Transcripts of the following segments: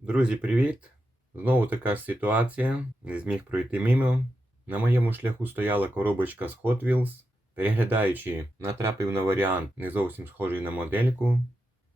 Друзі, привіт! Знову така ж ситуація. Не зміг пройти мимо. На моєму шляху стояла коробочка з Hot Wheels. Переглядаючи, натрапив на варіант не зовсім схожий на модельку.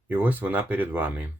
І ось вона перед вами.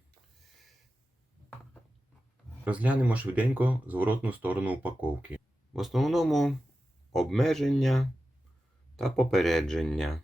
Розглянемо швиденько зворотну сторону упаковки. В основному обмеження та попередження.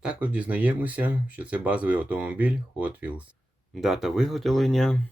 Також дізнаємося, що це базовий автомобіль Hot Wheels. Дата виготовлення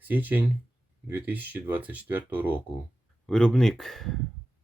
січень 2024 року. Виробник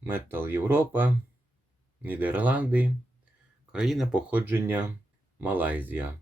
Metal Європа, Нідерланди, країна походження Малайзія.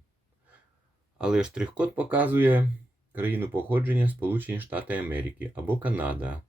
Але штрих-код показує країну походження Сполучені Штати Америки або Канада.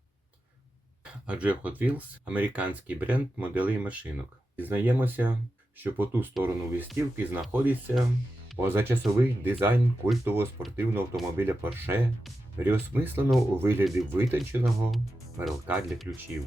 Адже Hot Wheels американський бренд моделей машинок. Дізнаємося, що по ту сторону листівки знаходиться позачасовий дизайн культового спортивного автомобіля Porsche, переосмислено у вигляді витонченого мерилка для ключів.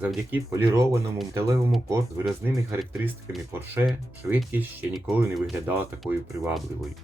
Завдяки полірованому металевому корту з виразними характеристиками Porsche швидкість ще ніколи не виглядала такою привабливою.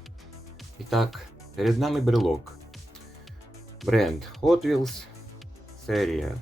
І так, перед нами брелок. Бренд Hot Wheels, серія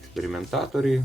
експериментатори.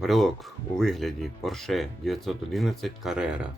Брелок у вигляді Porsche 911 Carrera.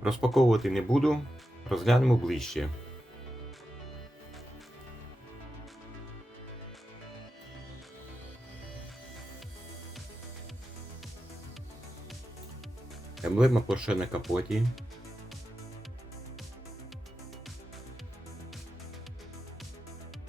Розпаковувати не буду, розглянемо ближче. Емблема Porsche на капоті.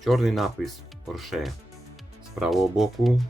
Чорний напис Porsche з правого боку.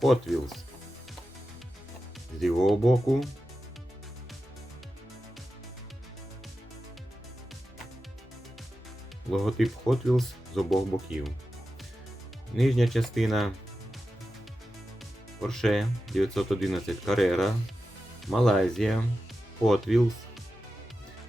Hot Wheels з лівого боку. Логотип Hot Wheels з обох боків. Нижня частина. Porsche 911 Carrera, Малайзія, Hot Wheels,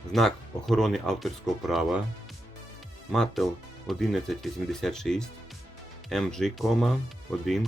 знак охорони авторського права, Mattel 1186, MG, 1,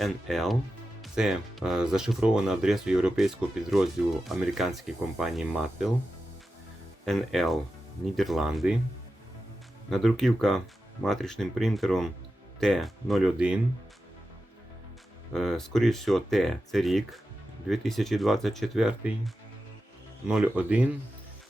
NL. Це е, зашифрована адреса європейського підрозділу американської компанії Mattel. NL Нідерланди. Надруківка матричним принтером T01. Е, Скоріше всього, Т це рік 2024. 01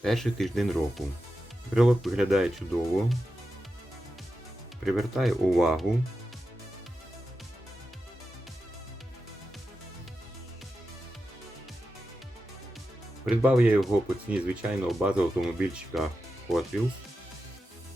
перший тиждень року. Брелок виглядає чудово. Привертає увагу. Придбав я його по ціні звичайного базового автомобільчика Hot Wheels.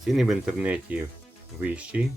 Ціни в інтернеті вищі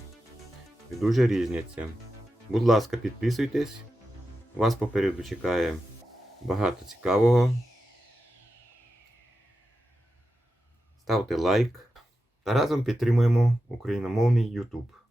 і дуже різняться. Будь ласка, підписуйтесь. Вас попереду чекає багато цікавого. Ставте лайк та разом підтримуємо україномовний YouTube.